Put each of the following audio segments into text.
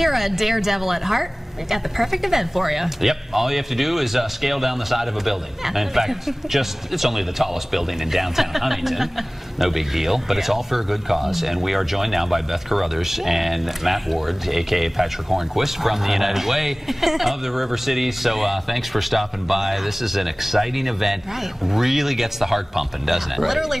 you're a daredevil at heart, we've got the perfect event for you. Yep, all you have to do is uh, scale down the side of a building. Yeah. In fact, just it's only the tallest building in downtown Huntington. No big deal, but it's all for a good cause. And we are joined now by Beth Carruthers and Matt Ward, aka Patrick Hornquist from the United Way of the River City. So uh, thanks for stopping by. This is an exciting event. Right. Really gets the heart pumping, doesn't it? Literally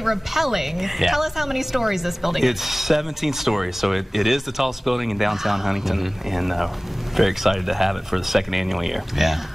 rappelling. Yeah. Tell us how many stories this building It's 17 stories, so it, it is the tallest building in downtown Huntington, and uh, very excited to have it for the second annual year. Yeah.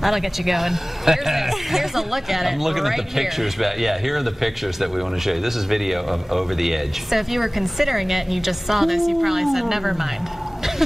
That'll get you going. Here's a, here's a look at it. I'm looking right at the here. pictures, but yeah, here are the pictures that we want to show you. This is video of Over the Edge. So if you were considering it and you just saw this, you probably said, never mind.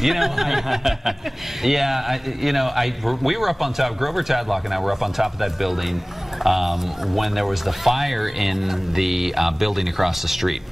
You know, I, yeah, I, you know, I we were up on top. Grover Tadlock and I were up on top of that building um, when there was the fire in the uh, building across the street,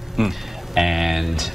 and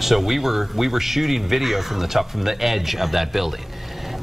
so we were we were shooting video from the top from the edge of that building.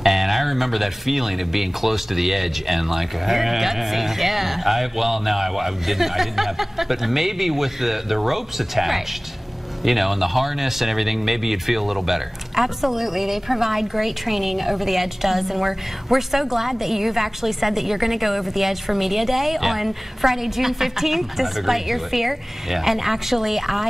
And I remember that feeling of being close to the edge and like You're gutsy, yeah. I well no I, I didn't I didn't have but maybe with the the ropes attached, you know, and the harness and everything, maybe you'd feel a little better. Absolutely. They provide great training over the edge does and we're we're so glad that you've actually said that you're going to go over the edge for media day Yeah. on Friday June 15th despite your fear. Yeah. And actually I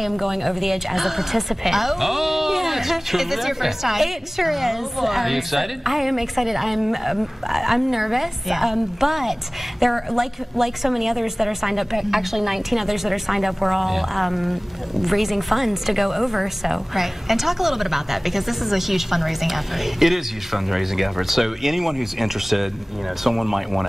am going over the edge as a participant. Oh, Yeah. That's Is this your first time? It sure is. boy. Are you Um, excited? I am excited. I'm um, I'm nervous, Yeah. um, but there are like like so many others that are signed up. Actually, 19 others that are signed up. We're all Yeah. um, raising funds to go over. So Right. And talk a little bit about that because this is a huge fundraising effort. It is a huge fundraising effort. So anyone who's interested, you know, someone might want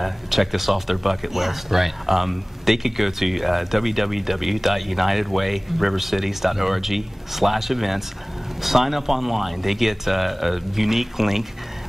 to check this off their bucket Yeah. list. Right. Um, they could go to uh, www.unitedwayrivercities.org slash events, sign up online. They get uh, a unique link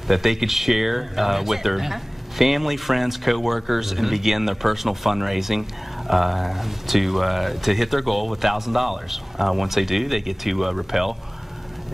that they could share uh, with their Yeah. family, friends, coworkers, and begin their personal fundraising uh, to uh, to hit their goal with thousand dollars. Uh, Once they do, they get to uh, rappel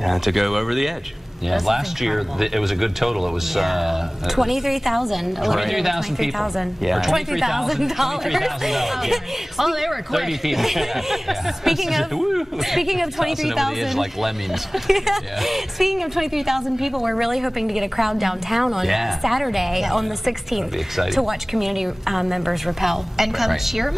uh, to go over the edge. Yeah, This is last year incredible. it was a good total. It was uh, uh, 23,000. 23,000 people. 23,000. Yeah. Or $23,000. 23,000. Oh, they were quick. 30 people. Yeah, yeah. Speaking of speaking of Tossing over 23,000. like lemmings. Yeah. Speaking of 23,000 people, we're really hoping to get a crowd downtown on Yeah. Saturday on the 16th to watch community um, members rappel. And come Right. cheer them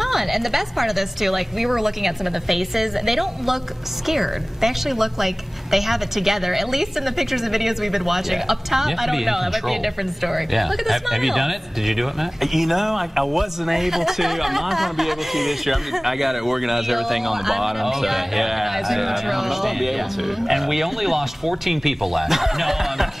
on. And the best part of this too, like we were looking at some of the faces, they don't look scared. They actually look like they have it together. At least in the pictures and videos we've been watching. Yeah. Up top, I don't be in know. That might be a different story. Yeah. Look at the have, have you done it? Did you do it, Matt? You know, I, I wasn't able to. I'm not going to be able to this year. I'm just, I got to organize everything on the I'm bottom. gonna so be yeah, organizer yeah, control. I'm not going to be able to. And we only lost 14 people last. no, I'm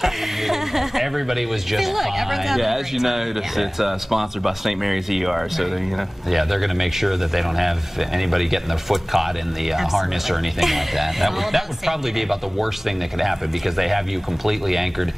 kidding. Everybody was just See, look, fine. Yeah, as you know, it's, it's uh, sponsored by St. Mary's ER, so they, you know. Yeah, they're going to make sure that they don't have anybody getting their foot caught in the uh, harness or anything like that. That would, that would probably be about the worst thing that could happen because they have you completely anchored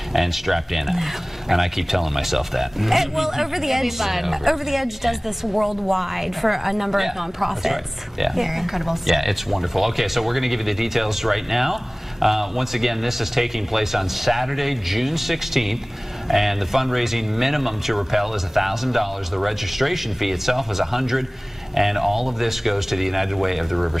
and strapped in. And I keep telling myself that. Eh, well, Over the Edge, fun. Over the Edge does this worldwide for a number Yeah, of that's nonprofits. right. Yeah. Very incredible stuff. Yeah, it's wonderful. Okay, so we're going to give you the details right now. Uh, once again, this is taking place on Saturday, June 16th, and the fundraising minimum to Rappel is $1,000. The registration fee itself is 100 and all of this goes to the United Way of the River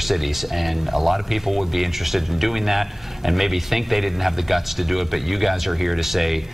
Cities. And a lot of people would be interested in doing that and maybe think they didn't have the guts to do it, but you guys are here to say,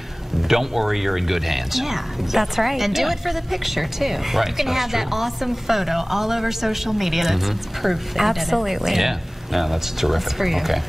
don't worry, you're in good hands. Yeah. That's right. And do Yeah. it for the picture too. Right, You can that's have that awesome photo all over social media. That's it's proof. That you did it. Absolutely. Yeah. Yeah, that's terrific. That's for you. Okay.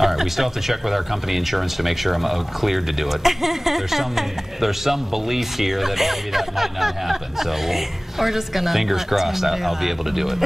All right. We still have to check with our company insurance to make sure I'm uh, cleared to do it. There's some there's some belief here that maybe that might not happen. So we'll, We're just gonna. fingers crossed, I'll, I'll be able to do it.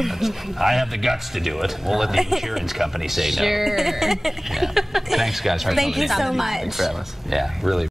I have the guts to do it. We'll let the insurance company say no. Sure. Yeah. Thanks, guys, for Thank you so much. Thanks for having us. Yeah, really.